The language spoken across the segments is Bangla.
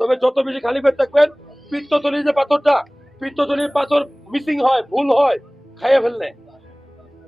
তবে যত বেশি খালি পেট থাকবেন পিত্তথলির যে পাথরটা, পিত্তথলির পাথর মিসিং হয়, ভুল হয়, খাইয়ে ফেললে।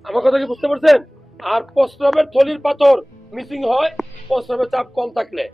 আমার কথা কি বুঝতে পারছেন? আর প্রস্রাবের থলির পাথর মিসিং হয়, প্রস্রাবের চাপ কম থাকলে।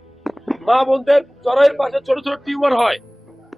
মা বোনদের জরায়ের পাশে ছোট ছোট টিউমার হয়,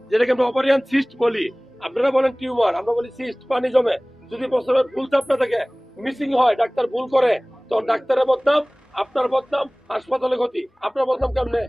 যেটাকে আমরা অপারিয়ান সিস্ট বলি। আপনারা বলেন টিউমার, আমরা বলি সিস্ট, পানি জমে। যদি প্রস্রাবের ভুল চাপ না থাকে মিসিং হয়, ডাক্তার ভুল করে, তখন ডাক্তারের বদনাম আপনার বদনাম হাসপাতালে ক্ষতি। আপনার বদনাম কেমনে?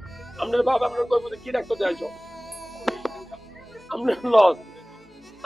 আপনার বাবা আপনার কই কি ডাক্তার যাইছো আপনার লস।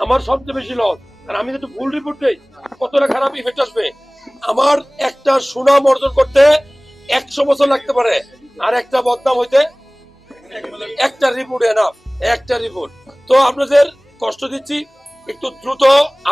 আমার সবচেয়ে বেশি লস। আর আমি যদি ভুল রিপোর্ট দেই, কতটা খারাপ ইফেক্ট আসবে? আমার একটা সুনাম অর্জন করতে একশো বছর লাগতে পারে। আর একটা বদনাম হইতে একটা রিপোর্ট এনাফ একটা রিপোর্ট তো আপনাদের কষ্ট দিচ্ছি, একটু দ্রুত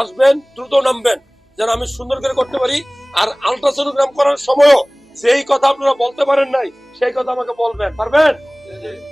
আসবেন, দ্রুত নামবেন, যেন আমি সুন্দর করে করতে পারি। আর আলট্রাসোনোগ্রাম করার সময়ও যেই কথা আপনারা বলতে পারেন নাই সেই কথা আমাকে বলবেন পারবেন?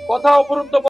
কথা অপরন্ত